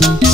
Tú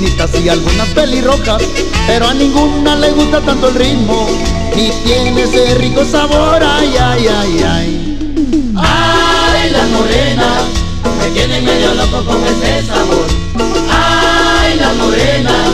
chinitas y algunas pelirrojas, pero a ninguna le gusta tanto el ritmo, ni tiene ese rico sabor, ay, ay, ay, ay. Ay, las morenas me tienen medio loco con ese sabor. Ay, las morenas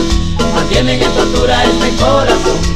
mantienen en tortura este corazón.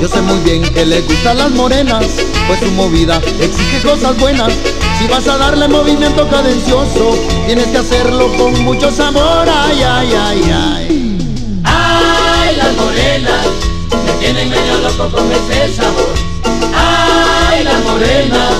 Yo sé muy bien que le gustan las morenas, pues su movida exige cosas buenas. Si vas a darle movimiento cadencioso, tienes que hacerlo con mucho sabor, ay, ay, ay, ay. Ay, las morenas me tienen medio loco con ese sabor. Ay, las morenas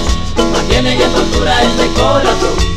mantienen en tortura este corazón.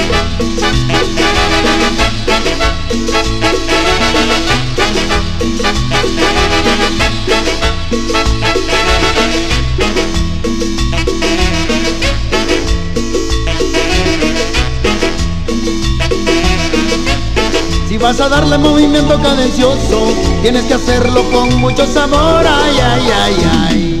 Tienes que hacerlo con mucho sabor, ay, ay, ay, ay.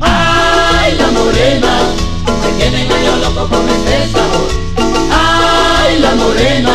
Ay, la morena me tienen medio loco con ese sabor. Ay, la morena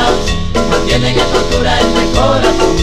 mantienen en tortura este corazón.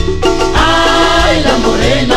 Ay, la morena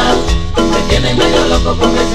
me tienen medio loco con sabor.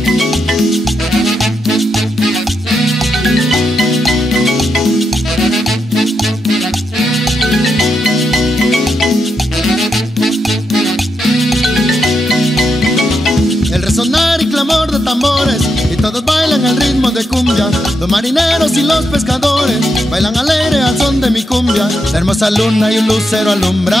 Cumbia. Los marineros y los pescadores bailan alegre al son de mi cumbia. La hermosa luna y un lucero alumbran.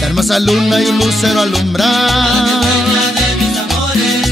La hermosa luna y un lucero alumbran.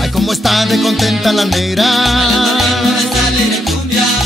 Ay, cómo está de contenta la negra.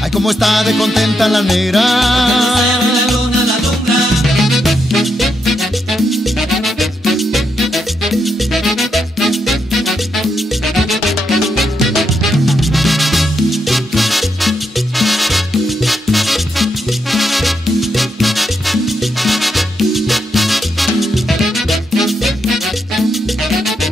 Ay, cómo está de contenta la negra.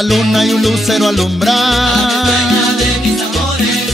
Hermosa luna y un lucero alumbran.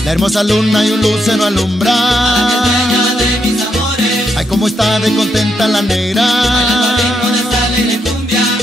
La hermosa luna y un lucero alumbran. Ay, cómo está de contenta la negra.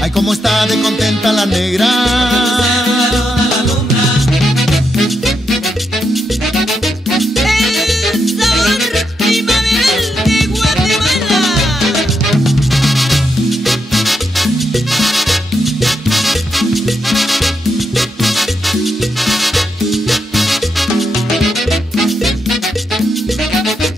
Ay, cómo está de contenta la negra.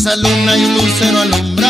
hermosa luna y un lucero alumbra.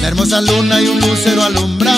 La hermosa luna y un lucero alumbra.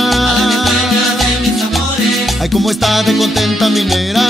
Ay, cómo está de contenta minera.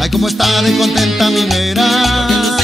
Ay, cómo está de contenta minera.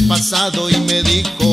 pasado y me dijo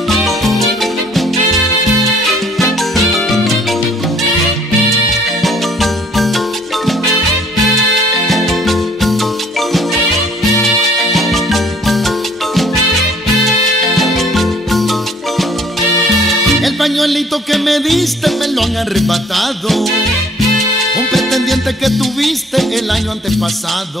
El pañuelito que me diste me lo han arrebatado. Un pretendiente que tuviste el año antepasado.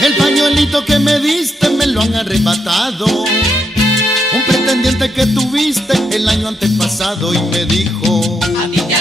El pañuelito que me diste me lo han arrebatado. Un pretendiente que tuviste el año antepasado y me dijo: A mí te.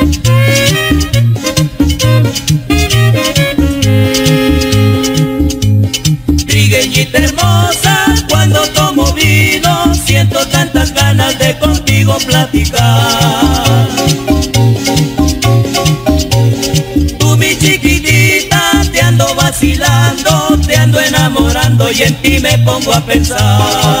Tú mi chiquitita te ando vacilando, te ando enamorando y en ti me pongo a pensar.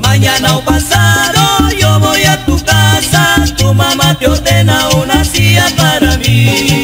Mañana o pasado yo voy a tu casa, tu mamá te ordena una silla para mí.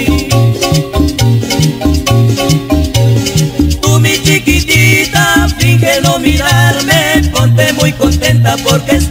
contenta porque es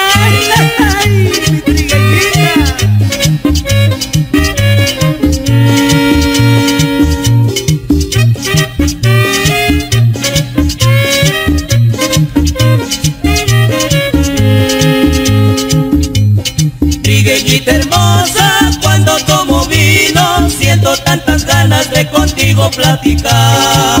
platicar.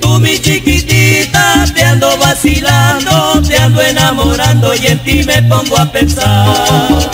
Tú mi chiquitita te ando vacilando, te ando enamorando y en ti me pongo a pensar.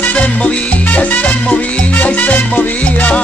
se movía, se movía y se movía.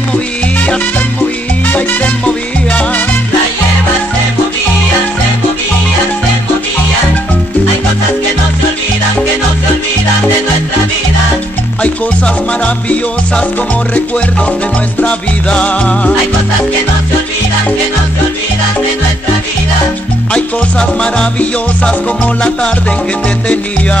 Hay cosas maravillosas como recuerdos de nuestra vida. Hay cosas que no se olvidan, que no se olvidan de nuestra vida. Hay cosas maravillosas como la tarde que te tenía.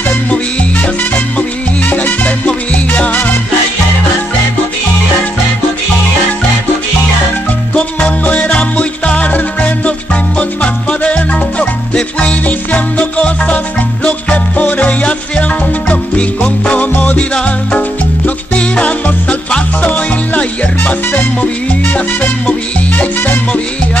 se movía, se movía y se movía.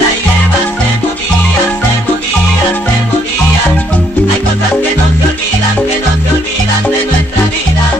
La yegua se movía, se movía, se movía. Hay cosas que no se olvidan, que no se olvidan de nuestra vida.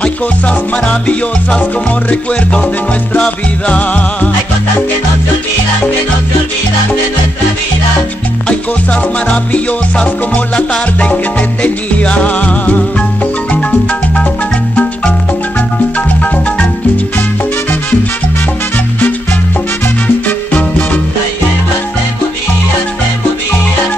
Hay cosas maravillosas como recuerdos de nuestra vida. Hay cosas que no se olvidan, que no se olvidan de nuestra vida. Hay cosas maravillosas como la tarde que te tenía.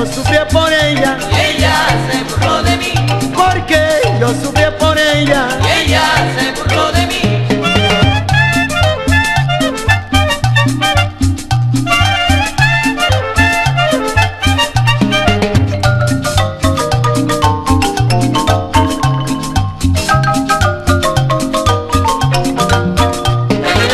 nosso bebo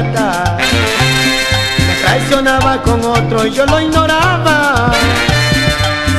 Me traicionaba con otro y yo lo ignoraba.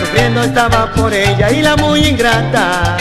Sufriendo estaba por ella y la muy ingrata.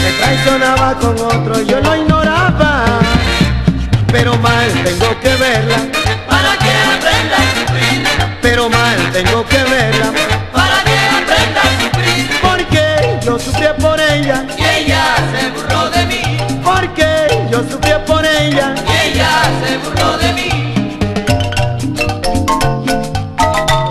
Me traicionaba con otro y yo lo ignoraba. Pero mal tengo que verla. Para que aprenda a sufrir. Pero mal tengo que verla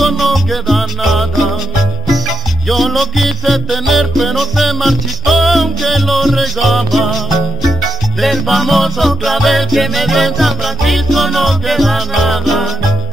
Francisco no queda nada. Yo lo quise tener pero se marchitó aunque lo regaba. Del famoso clavel que me dio en San Francisco no queda nada.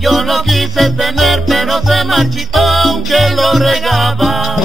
Yo lo quise tener pero se marchitó aunque lo regaba.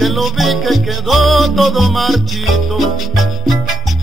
Que lo vi que quedó todo marchito.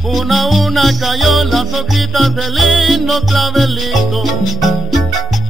Una a una cayó las hojitas del lindo clavelito.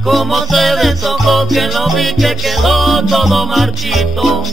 Como se deshojó que lo vi que quedó todo marchito.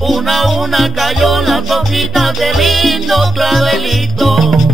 Una a una cayó las hojitas del lindo clavelito.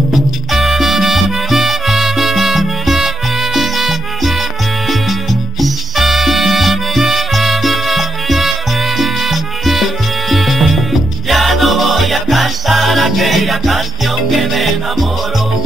Aquella canción que me enamoró.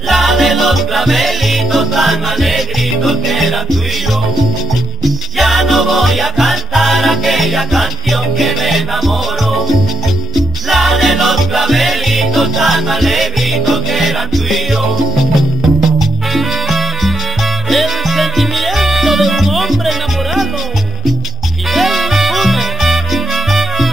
La de los clavelitos tan alegritos que era tú y yo. Ya no voy a cantar aquella canción que me enamoró. La de los clavelitos tan alegritos que eran tú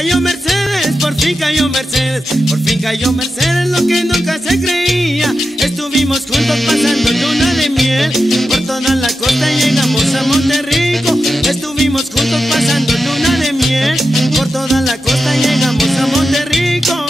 cayó Mercedes, por fin cayó Mercedes, por fin cayó Mercedes, lo que nunca se creía. Estuvimos juntos pasando luna de miel, por toda la costa llegamos a Monterrico. Estuvimos juntos pasando luna de miel, por toda la costa llegamos a Monterrico.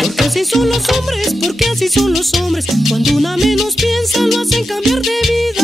Porque así son los hombres, porque así son los hombres. Cuando una menos piensa, lo hacen cambiar de vida.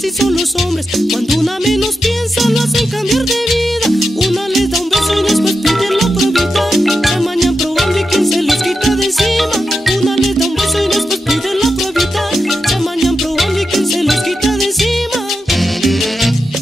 Así son los hombres. Cuando una menos piensa, lo hacen cambiar de vida. Una les da un beso y después piden la probita. Se mañan probando y quien se los quita de encima. Una les da un beso y después piden la probita. Se mañan probando y quien se los quita de encima.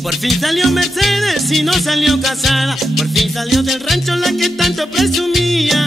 Por fin salió Mercedes y no salió casada. Por fin salió del rancho la que tanto presumía.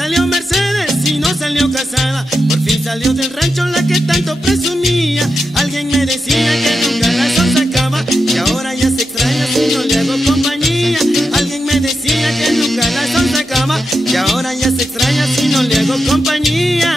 Salió Mercedes y no salió casada. Por fin salió del rancho la que tanto presumía. Alguien me decía que nunca la sacaba. Y ahora ya se extraña si no le hago compañía. Alguien me decía que nunca la sacaba. Y ahora ya se extraña si no le hago compañía.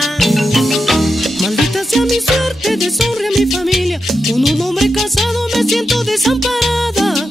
Maldita sea mi suerte, deshonre a mi familia. Con un hombre casado me siento desamparada.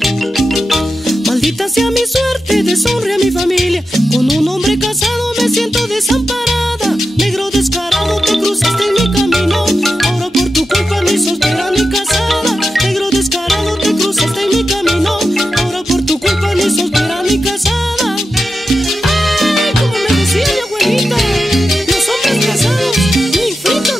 Maldita sea mi suerte, deshonre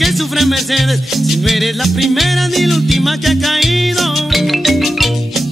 Qué sufre Mercedes? Si no eres la primera ni la última que ha caído.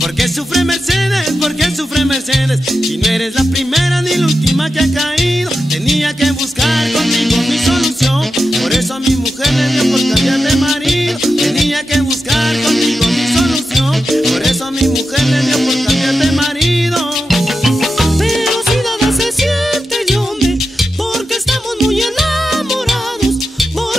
¿Por qué sufre Mercedes? ¿Por qué sufre Mercedes? Si no eres la primera ni la última que ha caído. Tenía que buscar contigo mi solución. Por eso a mi mujer le dio por cambiar de marido.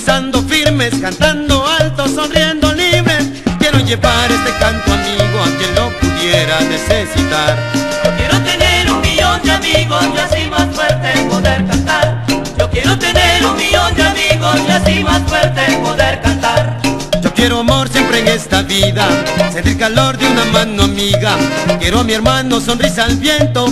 Pisando firmes, cantando alto, sonriendo libre. Quiero llevar este canto amigo a quien lo pudiera necesitar. Yo quiero tener un millón de amigos y así más fuerte poder cantar. Yo quiero tener un millón de amigos y así más fuerte poder cantar. Yo quiero amor siempre en esta vida, sentir calor de una mano amiga. Quiero a mi hermano sonrisa al viento,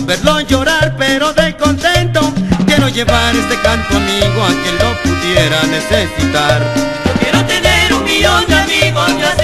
verlo llorar pero de llevar este canto amigo a quien lo pudiera necesitar. Yo quiero tener un millón de amigos